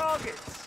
targets.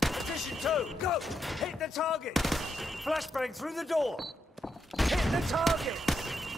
Position two, go! Hit the target. Flashbang through the door. Hit the target.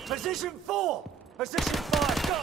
Position four. Position five, go!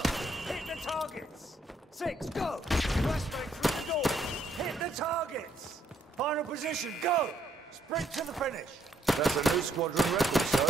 Hit the targets. Six, go! Flashbang through the door. Hit the targets. Final position, go! Sprint to the finish. That's a new squadron record, sir.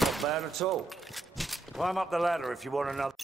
Not bad at all. Climb up the ladder if you want another.